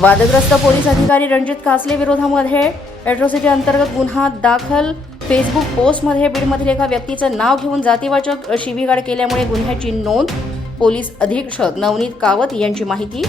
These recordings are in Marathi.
वादग्रस्त पोलीस अधिकारी रणजित कासले विरोधामध्ये अॅट्रॉसिटी अंतर्गत गुन्हा दाखल. फेसबुक पोस्टमध्ये बीडमधील एका व्यक्तीचं नाव घेऊन जातीवाचक शिवीगाळ केल्यामुळे गुन्ह्याची नोंद. पोलीस अधीक्षक नवनीत कावत यांची माहिती.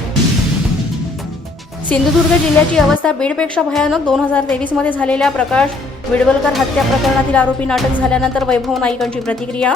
सिंधुदुर्ग जिल्ह्याची अवस्था बीडपेक्षा भयानक. दोन हजार तेवीसमध्ये झालेल्या प्रकाश विडवलकर हत्या प्रकरणातील आरोपी नाटक झाल्यानंतर वैभव नाईकांची प्रतिक्रिया.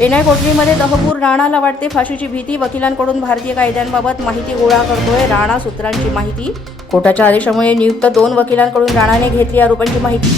एनआय कोठडीमध्ये दहपूर राणाला वाटते फाशीची भीती. वकिलांकडून भारतीय कायद्यांबाबत माहिती गोळा करतोय राणा सूत्रांची माहिती. कोर्टाच्या आदेशामुळे नियुक्त दोन वकिलांकडून राणाने घेतली आरोपांची माहिती.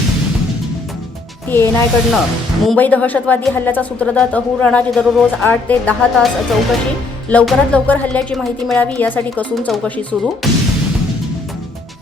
ती एनआयकडनं मुंबई दहशतवादी हल्ल्याचा सूत्रधार तहूर राणाची दररोज आठ ते दहा तास चौकशी. लवकरात लवकर हल्ल्याची माहिती मिळावी यासाठी कसून चौकशी सुरू.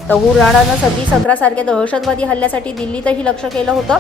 तहूर राणानं सव्वीस अकरा सारख्या दहशतवादी हल्ल्यासाठी दिल्लीतही लक्ष केलं होतं.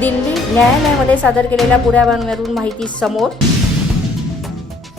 दिल्ली न्यायालयामध्ये सादर केलेल्या पुराव्यांवरून माहिती समोर.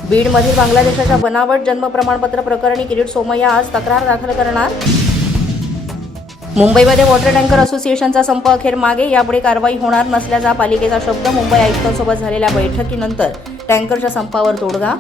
बीडमधील बांगलादेशाच्या बनावट जन्म प्रमाणपत्र प्रकरणी किरीट सोमय्या आज तक्रार दाखल करणार. मुंबईमध्ये वॉटर टँकर असोसिएशनचा संप अखेर मागे यापुढे कारवाई होणार नसल्याचा पालिकेचा शब्द मुंबई आयुक्तांसोबत झालेल्या बैठकीनंतर टँकरच्या संपावर तोडगा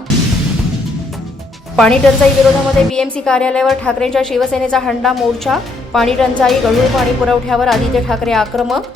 पाणी टंचाई विरोधामध्ये बीएमसी कार्यालयावर ठाकरेंच्या शिवसेनेचा हंडा मोर्चा पाणी टंचाई गढूळ पाणी पुरवठ्यावर आदित्य ठाकरे आक्रमक.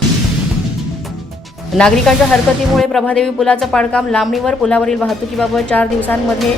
नागरिकांच्या हरकतीमुळे प्रभादेवी पुलाचं पाडकाम लांबणीवर पुलावरील वाहतुकीबाबत चार दिवसांमध्ये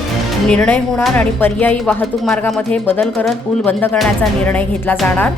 निर्णय होणार आणि पर्यायी वाहतूक मार्गामध्ये बदल करत पूल बंद करण्याचा निर्णय घेतला जाणार.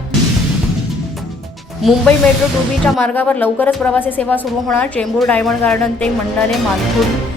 मुंबई मेट्रो टू बीच्या मार्गावर लवकरच प्रवासी सेवा सुरू होणार. चेंबूर डायमंड गार्डन ते मंडले मानखुर्द